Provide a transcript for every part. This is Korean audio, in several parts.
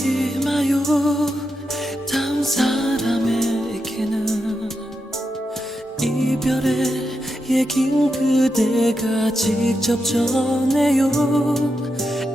잊지 마요. 다음 사람에게는 이별의 얘긴 그대가 직접 전해요.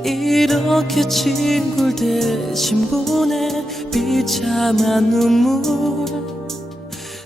이렇게 친구 대신 보내 비참한 눈물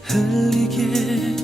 흘리게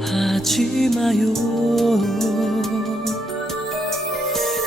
하지 마요.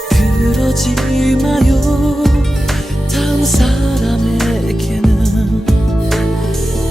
그러지 마요. 사람에게는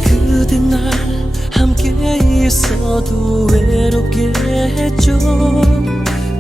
그대 날 함께 있어도 외롭게 했죠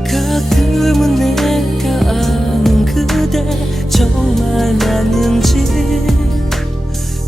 가끔은 내가 아는 그대 정말 맞는지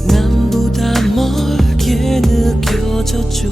남보다 멀게 느껴졌죠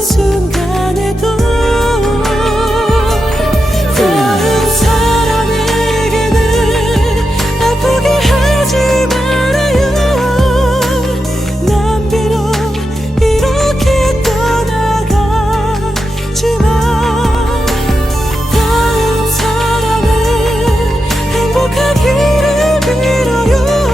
기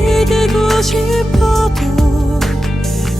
기대고 싶어도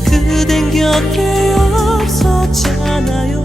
그댄 곁에 없었잖아요